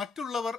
മറ്റുള്ളവർ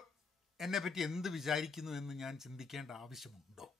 എന്നെപ്പറ്റി എന്ത് വിചാരിക്കുന്നു എന്ന് ഞാൻ ചിന്തിക്കേണ്ട ആവശ്യമുണ്ടോ?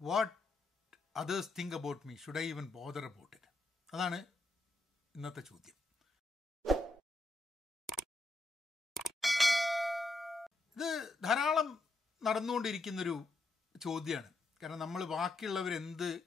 What others think about me should I even bother about it അതാണ് ഇന്നത്തെ ചോദ്യം. ഇത് ധാരാളം നടന്നുകൊണ്ടിരിക്കുന്നൊരു ചോദ്യമാണ്. കാരണം നമ്മൾ ബാക്കിയുള്ളവരെന്ത്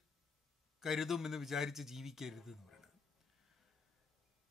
കരുതും എന്ന് വിചാരിച്ച് ജീവിക്കരുത് എന്ന് പറയുന്നത്.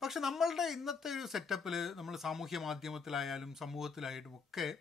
പക്ഷെ നമ്മളുടെ ഇന്നത്തെ ഒരു സെറ്റപ്പിൽ നമ്മൾ സാമൂഹ്യ മാധ്യമത്തിലായാലും സമൂഹത്തിലായിട്ടും ഒക്കെ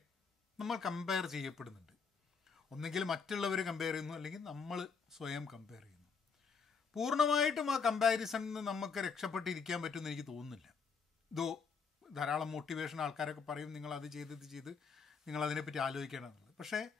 നമ്മൾ കമ്പയർ ചെയ്യപ്പെടുന്നുണ്ട്. ഒന്നെങ്കിൽ മറ്റുള്ളവർ കമ്പയർ ചെയ്യുന്നു അല്ലെങ്കിൽ നമ്മൾ സ്വയം കമ്പയർ ചെയ്യുന്നു. പൂർണമായിട്ടും ആ കമ്പാരിസണിൽ നിന്ന് നമുക്ക് രക്ഷപ്പെട്ടിരിക്കാൻ പറ്റുമെന്ന് എനിക്ക് തോന്നുന്നില്ല. ഇതോ ധാരാളം മോട്ടിവേഷൻ ആൾക്കാരൊക്കെ പറയും നിങ്ങൾ അത് ചെയ്ത് ഇത് ചെയ്ത് നിങ്ങൾ അതിനെപ്പറ്റി ആലോചിക്കണമെന്നുള്ളത് പക്ഷേ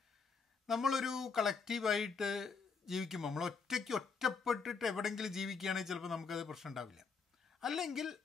നമ്മളൊരു കളക്റ്റീവായിട്ട് ജീവിക്കുമ്പോൾ നമ്മൾ ഒറ്റയ്ക്ക് ഒറ്റപ്പെട്ടിട്ട് എവിടെയെങ്കിലും ജീവിക്കുകയാണെങ്കിൽ ചിലപ്പോൾ നമുക്കത് പ്രശ്നം ഉണ്ടാവില്ല. അല്ലെങ്കിൽ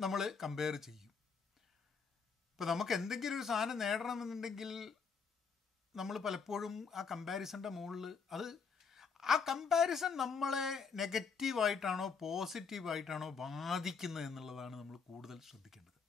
നമ്മൾ കമ്പയർ ചെയ്യും. ഇപ്പോൾ നമുക്ക് എന്തെങ്കിലും ഒരു സാധനം നേടണമെന്നുണ്ടെങ്കിൽ നമ്മൾ പലപ്പോഴും ആ കമ്പാരിസന്റെ മുകളിൽ അത് ആ കമ്പാരിസൺ നമ്മളെ നെഗറ്റീവായിട്ടാണോ പോസിറ്റീവായിട്ടാണോ ബാധിക്കുന്നത് എന്നുള്ളതാണ് നമ്മൾ കൂടുതൽ ശ്രദ്ധിക്കേണ്ടത്.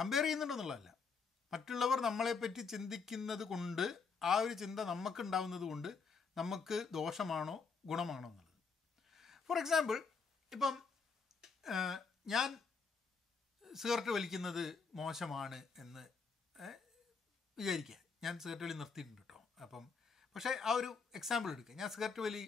കമ്പയർ ചെയ്യുന്നുണ്ടെന്നുള്ളതല്ല. മറ്റുള്ളവർ നമ്മളെപ്പറ്റി ചിന്തിക്കുന്നത് കൊണ്ട് ആ ഒരു ചിന്ത നമുക്കുണ്ടാവുന്നത് കൊണ്ട് നമുക്ക് ദോഷമാണോ ഗുണമാണോ എന്നുള്ളത്. ഫോർ എക്സാമ്പിൾ ഇപ്പം ഞാൻ സിഗരറ്റ് വലിക്കുന്നത് മോശമാണ് എന്ന് വിചാരിക്കുക. ഞാൻ സിഗരറ്റ് വലി നിർത്തിയിട്ടുണ്ട് കേട്ടോ അപ്പം പക്ഷേ ആ ഒരു എക്സാമ്പിൾ എടുക്കുക. ഞാൻ സിഗരറ്റ് വലി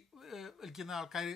വലിക്കുന്ന ആൾക്കാർ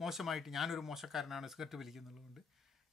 മോശമായിട്ട് ഞാനൊരു മോശക്കാരനാണ് സിഗരറ്റ് വലിക്കുന്നുള്ളതുകൊണ്ട്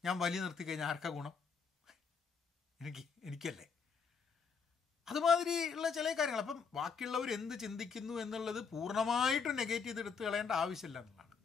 ഞാൻ വലി നിർത്തി കഴിഞ്ഞാൽ ആർക്കാ ഗുണം? എനിക്ക് എനിക്കല്ലേ. അതുമാതിരി ഉള്ള ചില കാര്യങ്ങൾ. അപ്പം ബാക്കിയുള്ളവർ എന്ത് ചിന്തിക്കുന്നു എന്നുള്ളത് പൂർണമായിട്ടും നെഗറ്റീവ് ചെയ്ത് എടുത്ത് കളയേണ്ട ആവശ്യമില്ല എന്നുള്ളതാണ്.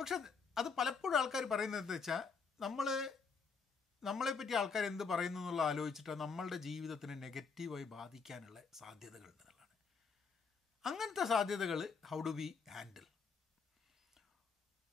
പക്ഷെ അത് പലപ്പോഴും ആൾക്കാർ പറയുന്നത് എന്താ വെച്ചാൽ നമ്മൾ നമ്മളെപ്പറ്റി ആൾക്കാർ എന്ത് പറയുന്നു എന്നുള്ള ആലോചിച്ചിട്ട് നമ്മളുടെ ജീവിതത്തിന് നെഗറ്റീവായി ബാധിക്കാനുള്ള സാധ്യതകൾ എന്നുള്ളതാണ്. അങ്ങനത്തെ സാധ്യതകൾ how do we handle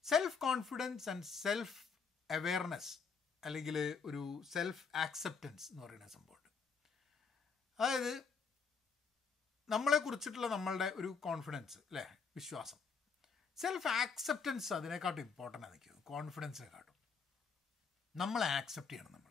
self confidence and self awareness അല്ലെങ്കിൽ ഒരു സെൽഫ് ആക്സെപ്റ്റൻസ് എന്ന് പറയുന്ന സംഭവമുണ്ട്. അതായത് നമ്മളെ കുറിച്ചിട്ടുള്ള നമ്മളുടെ ഒരു കോൺഫിഡൻസ് അല്ലേ? വിശ്വാസം. സെൽഫ് ആക്സെപ്റ്റൻസ് അതിനെക്കാട്ടും ഇമ്പോർട്ടന്റ് ആണ് എനിക്ക് കോൺഫിഡൻസിനെക്കാട്ടും നമ്മളെ ആക്സെപ്റ്റ് ചെയ്യണം നമ്മൾ.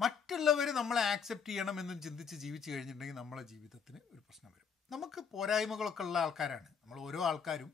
മറ്റുള്ളവർ നമ്മളെ ആക്സെപ്റ്റ് ചെയ്യണം എന്നും ചിന്തിച്ച് ജീവിച്ചു കഴിഞ്ഞിട്ടുണ്ടെങ്കിൽ നമ്മളെ ജീവിതത്തിന് ഒരു പ്രശ്നം വരും. നമുക്ക് പോരായ്മകളൊക്കെ ഉള്ള ആൾക്കാരാണ്. നമ്മൾ ഓരോ ആൾക്കാരും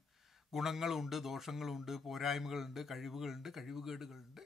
ഗുണങ്ങളുണ്ട് ദോഷങ്ങളുണ്ട് പോരായ്മകളുണ്ട് കഴിവുകളുണ്ട് കഴിവുകേടുകളുണ്ട്.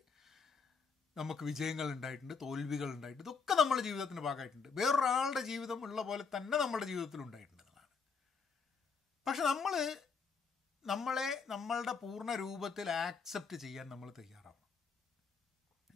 നമുക്ക് വിജയങ്ങൾ ഉണ്ടായിട്ടുണ്ട് തോൽവികൾ ഉണ്ടായിട്ടുണ്ട് ഇതൊക്കെ നമ്മുടെ ജീവിതത്തിന്റെ ഭാഗമായിട്ടുണ്ട്. വേറൊരാളുടെ ജീവിതം ഉള്ള പോലെ തന്നെ നമ്മുടെ ജീവിതത്തിൽ ഉണ്ടായിട്ടുണ്ട് എന്നുള്ളതാണ്. പക്ഷെ നമ്മൾ നമ്മളെ നമ്മളുടെ പൂർണ രൂപത്തിൽ ആക്സെപ്റ്റ് ചെയ്യാൻ നമ്മൾ തയ്യാറാവണം.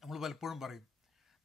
നമ്മൾ പലപ്പോഴും പറയും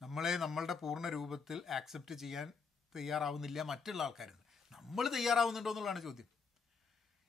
നമ്മളെ നമ്മളുടെ പൂർണ രൂപത്തിൽ ആക്സെപ്റ്റ് ചെയ്യാൻ തയ്യാറാവുന്നില്ല മറ്റുള്ള ആൾക്കാരുണ്ട് നമ്മൾ തയ്യാറാവുന്നുണ്ടോ എന്നുള്ളതാണ് ചോദ്യം.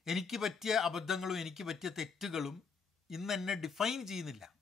എനിക്ക് പറ്റിയ അബദ്ധങ്ങളും എനിക്ക് പറ്റിയ തെറ്റുകളും ഇന്ന് എന്നെ ഡിഫൈൻ ചെയ്യുന്നില്ല.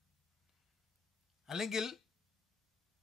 അല്ലെങ്കിൽ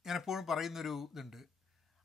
ഞാൻ എപ്പോഴും പറയുന്നൊരു ഇതുണ്ട്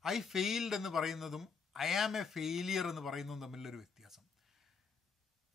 ഐ ഫെയിൽഡ് എന്ന് പറയുന്നതും ഐ ആം എ ഫെയിലിയർ എന്ന് പറയുന്നതും തമ്മിലൊരു വ്യത്യാസം.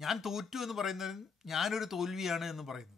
ഞാൻ തോറ്റു എന്ന് പറയുന്നതും ഞാനൊരു തോൽവിയാണ് എന്ന് പറയുന്നതും.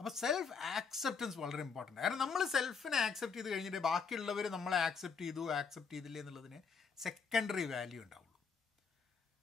അപ്പോൾ സെൽഫ് ആക്സെപ്റ്റൻസ് വളരെ ഇമ്പോർട്ടന്റ് കാരണം നമ്മൾ സെൽഫിനെ ആക്സെപ്റ്റ് ചെയ്ത് കഴിഞ്ഞിട്ട് ബാക്കിയുള്ളവർ നമ്മളെ ആക്സെപ്റ്റ് ചെയ്തു ആക്സെപ്റ്റ് ചെയ്തില്ലേ എന്നുള്ളതിന് സെക്കൻഡറി വാല്യൂ ഉണ്ടാവുള്ളൂ.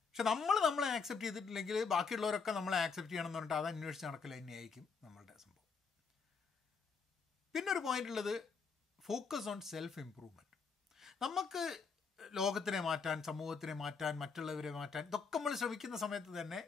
പക്ഷെ നമ്മൾ നമ്മളെ ആക്സെപ്റ്റ് ചെയ്തിട്ടില്ലെങ്കിൽ ബാക്കിയുള്ളവരൊക്കെ നമ്മളെ ആക്സെപ്റ്റ് ചെയ്യണം എന്ന് പറഞ്ഞിട്ട് അത് അന്വേഷിച്ച് നടക്കൽ തന്നെയായിരിക്കും നമ്മളുടെ സംഭവം. പിന്നൊരു പോയിന്റ് ഉള്ളത് ഫോക്കസ് ഓൺ സെൽഫ് ഇമ്പ്രൂവ്മെന്റ് നമുക്ക് ലോകത്തിനെ മാറ്റാൻ സമൂഹത്തിനെ മാറ്റാൻ മറ്റുള്ളവരെ മാറ്റാൻ ഇതൊക്കെ നമ്മൾ ശ്രമിക്കുന്ന സമയത്ത് തന്നെ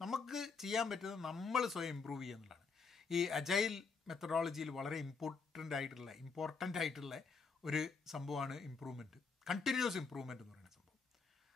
നമുക്ക് ചെയ്യാൻ പറ്റുന്നത് നമ്മൾ സ്വയം ഇമ്പ്രൂവ് ചെയ്യുക എന്നുള്ളതാണ്. ഈ അജൈൽ മെത്തഡോളജിയിൽ വളരെ ഇമ്പോർട്ടന്റ് ആയിട്ടുള്ള ഇമ്പോർട്ടന്റ് ആയിട്ടുള്ള ഒരു സംഭവമാണ് ഇമ്പ്രൂവ്മെന്റ് കണ്ടിന്യൂസ് ഇമ്പ്രൂവ്മെന്റ് എന്ന് പറയുന്ന സംഭവം.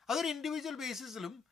അതൊരു ഇൻഡിവിജ്വൽ ബേസിസിലും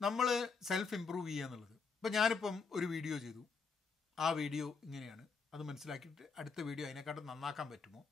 നമ്മൾ സെൽഫ് ഇമ്പ്രൂവ് ചെയ്യുക എന്നുള്ളത്. ഇപ്പം ഞാനിപ്പം ഒരു വീഡിയോ ചെയ്തു. ആ വീഡിയോ ഇങ്ങനെയാണ്. അത് മനസ്സിലാക്കിയിട്ട് അടുത്ത വീഡിയോ അതിനെക്കാട്ടും നന്നാക്കാൻ പറ്റുമോ?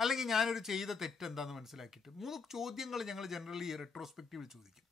അല്ലെങ്കിൽ ഞാനൊരു ചെയ്ത തെറ്റ് എന്താണെന്ന് മനസ്സിലാക്കിയിട്ട് മൂന്ന് ചോദ്യങ്ങൾ ഞങ്ങൾ ജനറലി റെട്രോസ്പെക്റ്റീവിൽ ചോദിക്കും.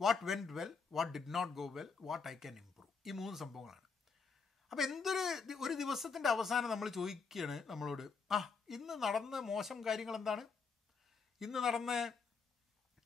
What went well what did not go well what I can improve ഈ മൂന്ന് സംഭവങ്ങളാണ്. അപ്പോൾ എന്തൊരു ഒരു ദിവസത്തിന്റെ അവസാനം നമ്മൾ ചോദിക്കുകയാണ് നമ്മളോട് ആ ഇന്ന് നടന്ന മോശം കാര്യങ്ങൾ എന്താണ്? ഇന്ന് നടന്ന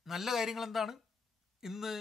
നല്ല കാര്യങ്ങൾ എന്താണ്? ഇന്ന്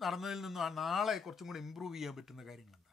നടന്നതിൽ നിന്നും നാളെ കുറച്ചും കൂടി ഇമ്പ്രൂവ് ചെയ്യാൻ പറ്റുന്ന കാര്യങ്ങൾ എന്താണ്?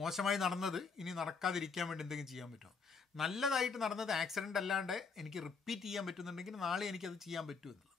മോശമായി നടന്നത് ഇനി നടക്കാതിരിക്കാൻ വേണ്ടി എന്തെങ്കിലും ചെയ്യാൻ പറ്റുമോ? നല്ലതായിട്ട് നടന്നത് ആക്സിഡന്റ് അല്ലാണ്ട് എനിക്ക് റിപ്പീറ്റ് ചെയ്യാൻ പറ്റുന്നുണ്ടെങ്കിൽ നാളെ എനിക്കത് ചെയ്യാൻ പറ്റും എന്നുള്ളത്.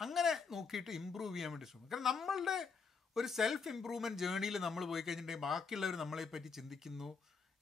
അങ്ങനെ നോക്കിയിട്ട് ഇമ്പ്രൂവ് ചെയ്യാൻ വേണ്ടി ശ്രമിക്കും. കാരണം നമ്മളുടെ ഒരു സെൽഫ് ഇമ്പ്രൂവ്മെന്റ് ജേണിയിൽ നമ്മൾ പോയി കഴിഞ്ഞിട്ടുണ്ടെങ്കിൽ ബാക്കിയുള്ളവർ നമ്മളെ പറ്റി ചിന്തിക്കുന്നു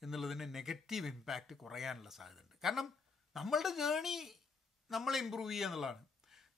എന്നുള്ളതിന് നെഗറ്റീവ് ഇമ്പാക്റ്റ് കുറയാനുള്ള സാധ്യതയുണ്ട്. കാരണം നമ്മളുടെ ജേണി നമ്മളെ ഇമ്പ്രൂവ് ചെയ്യുക എന്നുള്ളതാണ്.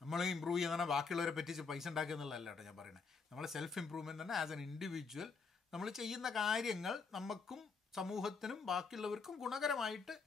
നമ്മളെ ഇമ്പ്രൂവ് ചെയ്യുക എന്ന് പറഞ്ഞാൽ ബാക്കിയുള്ളവരെ പറ്റിച്ച് പൈസ ഉണ്ടാക്കുക എന്നുള്ളതല്ല കേട്ടോ ഞാൻ പറയുന്നത്. നമ്മളെ സെൽഫ് ഇമ്പ്രൂവ്മെന്റ് തന്നെ ആസ് എൻ ഇൻഡിവിജ്വൽ നമ്മൾ ചെയ്യുന്ന കാര്യങ്ങൾ നമുക്കും സമൂഹത്തിനും ബാക്കിയുള്ളവർക്കും ഗുണകരമായിട്ട്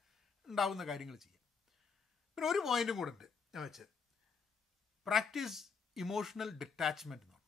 ഉണ്ടാവുന്ന കാര്യങ്ങൾ ചെയ്യാം. പിന്നെ ഒരു പോയിന്റും കൂടെ ഉണ്ട്. ഞാൻ വെച്ച് പ്രാക്ടീസ് ഇമോഷണൽ ഡിറ്റാച്ച്മെന്റ് പറഞ്ഞത്.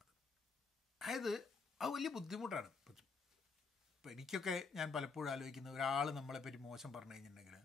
അതായത് അത് വലിയ ബുദ്ധിമുട്ടാണ്. ഇപ്പം എനിക്കൊക്കെ ഞാൻ പലപ്പോഴും ആലോചിക്കുന്ന ഒരാൾ നമ്മളെപ്പറ്റി മോശം പറഞ്ഞു കഴിഞ്ഞിട്ടുണ്ടെങ്കിൽ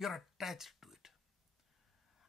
you are attached to it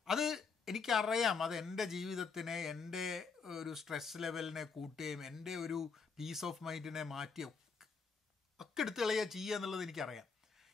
അത് എനിക്കറിയാം. അത് എന്റെ ജീവിതത്തിനെ എന്റെ ഒരു സ്ട്രെസ് ലെവലിനെ കൂട്ടുകയും എന്റെ ഒരു പീസ് ഓഫ് മൈൻഡിനെ മാറ്റിയും ഒക്കെ എടുത്ത് കളയുക ചെയ്യുക എന്നുള്ളത് എനിക്കറിയാം.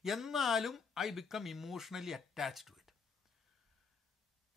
എന്നാലും I become emotionally attach to it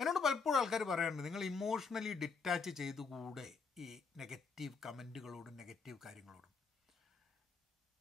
എന്നോട് പലപ്പോഴും ആൾക്കാർ പറയാറുണ്ട് നിങ്ങൾ ഇമോഷണലി ഡിറ്റാച്ച് ചെയ്തുകൂടെ ഈ നെഗറ്റീവ് കമന്റുകളോടും നെഗറ്റീവ് കാര്യങ്ങളോടും?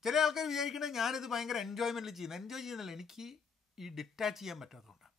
ചില ആൾക്കാർ വിചാരിക്കണേ ഞാനിത് ഭയങ്കര എൻജോയ്മെന്റിൽ ചെയ്യുന്നത്. എൻജോയ് ചെയ്യുന്നില്ല എനിക്ക് ഈ ഡിറ്റാച്ച് ചെയ്യാൻ പറ്റാത്തതുകൊണ്ടാണ്.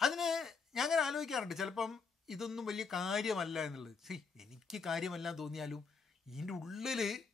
അതിന് ഞാൻ അങ്ങനെ ആലോചിക്കാറുണ്ട് ചിലപ്പം ഇതൊന്നും വലിയ കാര്യമല്ല എന്നുള്ളത്. സി എനിക്ക് കാര്യമല്ല തോന്നിയാലും ഇതിന്റെ ഉള്ളിൽ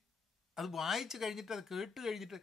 അത് വായിച്ചു കഴിഞ്ഞിട്ട് അത് കേട്ട് കഴിഞ്ഞിട്ട്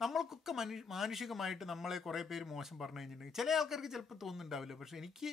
നമ്മൾക്കൊക്കെ മനു മാനുഷികമായിട്ട് നമ്മളെ കുറേ പേര് മോശം പറഞ്ഞു കഴിഞ്ഞിട്ടുണ്ടെങ്കിൽ ചില ആൾക്കാർക്ക് ചിലപ്പോൾ തോന്നുന്നുണ്ടാവില്ല. പക്ഷെ എനിക്ക്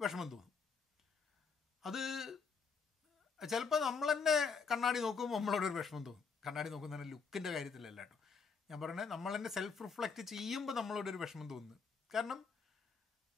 വിഷമം തോന്നും. അത് ചിലപ്പോൾ നമ്മൾ തന്നെ കണ്ണാടി നോക്കുമ്പോൾ നമ്മളോടൊരു വിഷമം തോന്നും. കണ്ണാടി നോക്കുന്ന ലുക്കിന്റെ കാര്യത്തിലല്ല കേട്ടോ. ഞാൻ പറഞ്ഞത് നമ്മൾ തന്നെ സെൽഫ് റിഫ്ലക്റ്റ് ചെയ്യുമ്പോൾ നമ്മളോടൊരു വിഷമം തോന്നുന്നു. കാരണം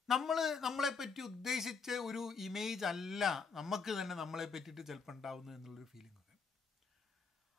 നമ്മൾ നമ്മളെ പറ്റി ഉദ്ദേശിച്ച ഒരു ഇമേജ് അല്ല നമുക്ക് തന്നെ നമ്മളെ പറ്റിയിട്ട് ചിലപ്പോൾ ഉണ്ടാവുന്നത് എന്നുള്ളൊരു ഫീലിംഗ്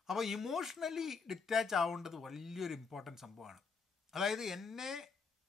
അപ്പോൾ ഇമോഷണലി ഡിറ്റാച്ച് ആവേണ്ടത് വലിയൊരു ഇമ്പോർട്ടന്റ് സംഭവമാണ്. അതായത് എന്നെ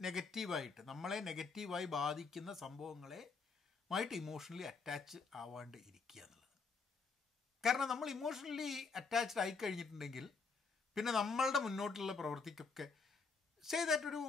നെഗറ്റീവായിട്ട് നമ്മളെ നെഗറ്റീവായി ബാധിക്കുന്ന സംഭവങ്ങളെ മായിട്ട് ഇമോഷണലി അറ്റാച്ച് ആവാണ്ട് ഇരിക്കുക എന്നുള്ളത്. കാരണം നമ്മൾ ഇമോഷണലി അറ്റാച്ച്ഡ് ആയി കഴിഞ്ഞിട്ടുണ്ടെങ്കിൽ പിന്നെ നമ്മളുടെ മുന്നോട്ടുള്ള പ്രവൃത്തിക്കൊക്കെ ചെയ്തിട്ടൊരു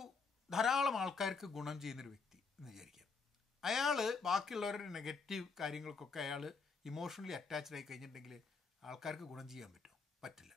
ധാരാളം ആൾക്കാർക്ക് ഗുണം ചെയ്യുന്നൊരു വ്യക്തി എന്ന് വിചാരിക്കുക. അയാൾ ബാക്കിയുള്ളവരുടെ നെഗറ്റീവ് കാര്യങ്ങൾക്കൊക്കെ അയാൾ ഇമോഷണലി അറ്റാച്ച്ഡ് ആയി കഴിഞ്ഞിട്ടുണ്ടെങ്കിൽ ആൾക്കാർക്ക് ഗുണം ചെയ്യാൻ പറ്റുമോ? പറ്റില്ല.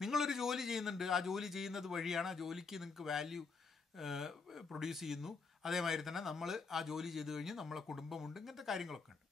നിങ്ങളൊരു ജോലി ചെയ്യുന്നുണ്ട് ആ ജോലി ചെയ്യുന്നത് വഴിയാണ് ആ ജോലിക്ക് നിങ്ങൾക്ക് വാല്യൂ പ്രൊഡ്യൂസ് ചെയ്യുന്നു. അതേമാതിരി തന്നെ നമ്മൾ ആ ജോലി ചെയ്ത് കഴിഞ്ഞ് നമ്മളെ കുടുംബമുണ്ട് ഇങ്ങനത്തെ കാര്യങ്ങളൊക്കെ ഉണ്ട്.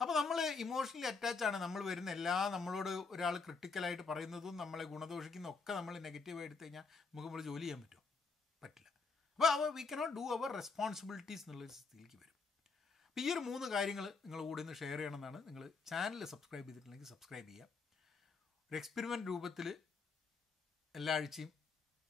അപ്പോൾ നമ്മൾ ഇമോഷണലി അറ്റാച്ച് ആണ് നമ്മൾ വരുന്ന എല്ലാ നമ്മളോട് ഒരാൾ ക്രിട്ടിക്കലായിട്ട് പറയുന്നതും നമ്മളെ ഗുണദോഷിക്കുന്ന ഒക്കെ നമ്മൾ നെഗറ്റീവ് എടുത്തു കഴിഞ്ഞാൽ നമുക്ക് നമ്മൾ ജോലി ചെയ്യാൻ പറ്റുമോ? പറ്റില്ല. അപ്പോൾ അവ we cannot do our responsibilities എന്നുള്ള സ്ഥിതിക്ക് വരും. അപ്പോൾ ഈ ഒരു മൂന്ന് കാര്യങ്ങൾ നിങ്ങൾ കൂടെ ഒന്ന് ഷെയർ ചെയ്യണമെന്നാണ് നിങ്ങൾ ചാനൽ സബ്സ്ക്രൈബ് ചെയ്തിട്ടുണ്ടെങ്കിൽ സബ്സ്ക്രൈബ് ചെയ്യാം ഒരു എക്സ്പെരിമെന്റ് രൂപത്തിൽ എല്ലാ ആഴ്ചയും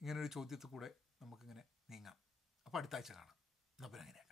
ഇങ്ങനൊരു ചോദ്യത്തിൽ കൂടെ നമുക്കിങ്ങനെ നീങ്ങാം. അപ്പോൾ അടുത്ത ആഴ്ച കാണാം. പിന്നെ അങ്ങനെ